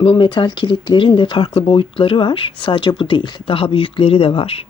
Bu metal kilitlerin de farklı boyutları var. Sadece bu değil. Daha büyükleri de var.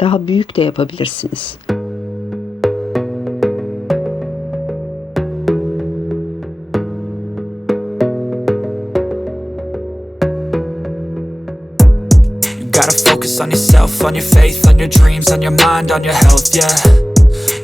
Daha büyük de yapabilirsiniz. On yourself, on your faith, on your dreams, on your mind, on your health, yeah.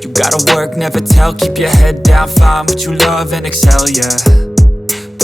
You gotta work, never tell, keep your head down, find what you love and excel, yeah.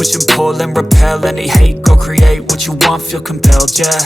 Push and pull and repel any hate, go create what you want, feel compelled, yeah.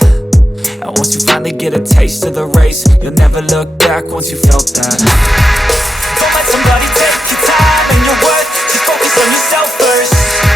And once you finally get a taste of the race, you'll never look back once you felt that. Don't let somebody take your time and your worth, just focus on yourself first.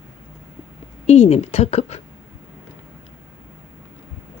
iğnemi takıp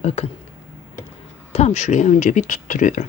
bakın tam şuraya önce bir tutturuyorum.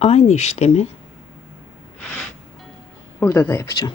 Aynı işlemi burada da yapacağım.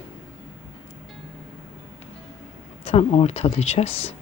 Tam ortalayacağız.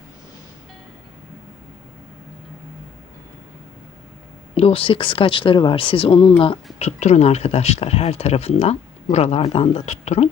Dosya kıskaçları var. Siz onunla tutturun arkadaşlar her tarafından. Buralardan da tutturun.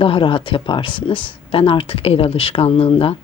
Daha rahat yaparsınız. Ben artık el alışkanlığından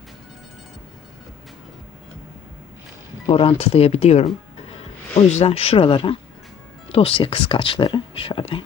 orantılayabiliyorum. O yüzden şuralara dosya kıskaçları şöyle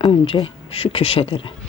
önce şu köşeleri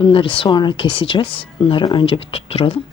Bunları sonra keseceğiz. Bunları önce bir tutturalım.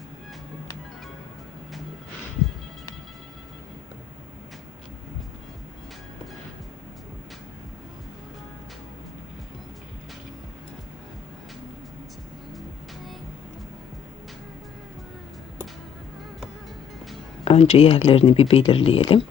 Önce yerlerini bir belirleyelim.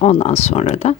Ondan sonra da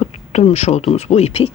bu tutturmuş olduğumuz bu ipi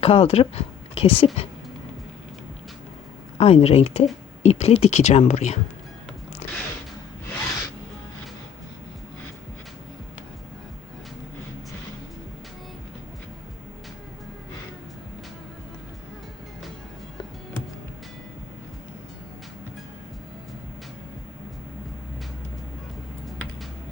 kaldırıp kesip aynı renkte iple dikeceğim buraya.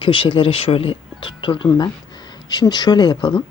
Köşelere şöyle tutturdum ben. Şimdi şöyle yapalım.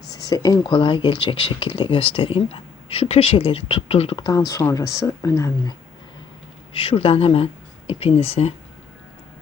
Size en kolay gelecek şekilde göstereyim ben. Şu köşeleri tutturduktan sonrası önemli. Şuradan hemen ipinizi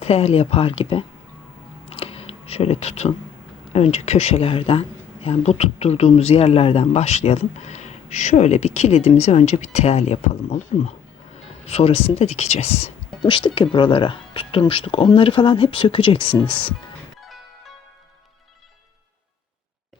tel yapar gibi şöyle tutun. Önce köşelerden yani bu tutturduğumuz yerlerden başlayalım. Şöyle bir kilidimizi önce bir tel yapalım olur mu? Sonrasında dikeceğiz. Yapmıştık ya buralara. Tutturmuştuk. Onları falan hep sökeceksiniz.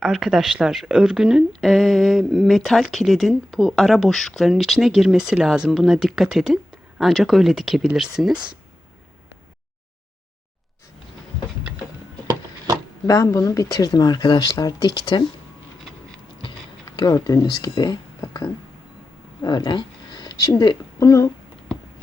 Arkadaşlar örgünün e, metal kilidin bu ara boşlukların içine girmesi lazım. Buna dikkat edin. Ancak öyle dikebilirsiniz. Ben bunu bitirdim arkadaşlar. Diktim. Gördüğünüz gibi bakın öyle. Şimdi bunu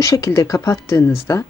bu şekilde kapattığınızda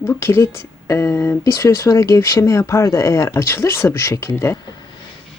bu kilit e, bir süre sonra gevşeme yapar da eğer açılırsa bu şekilde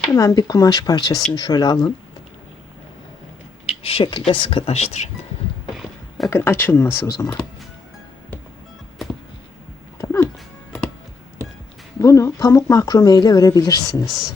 hemen bir kumaş parçasını şöyle alın. Şu şekilde sıkılaştırın. Bakın açılması o zaman. Tamam. Bunu pamuk makrome ile örebilirsiniz.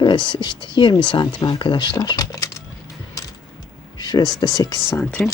Burası işte 20 santim arkadaşlar. Şurası da 8 santim.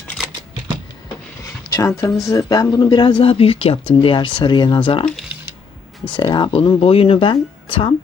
Çantamızı ben bunu biraz daha büyük yaptım diğer sarıya nazaran. Mesela bunun boyunu ben tam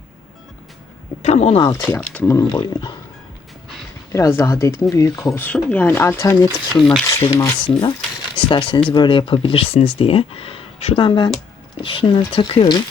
tam 16 yaptım bunun boyunu. Biraz daha dedim büyük olsun. Yani alternatif sunmak istedim aslında. İsterseniz böyle yapabilirsiniz diye. Şuradan ben şunları takıyorum.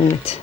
Evet.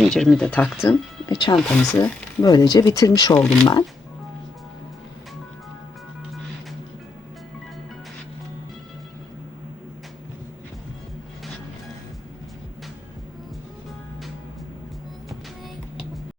Zincirimi de taktım ve çantamızı böylece bitirmiş oldum ben.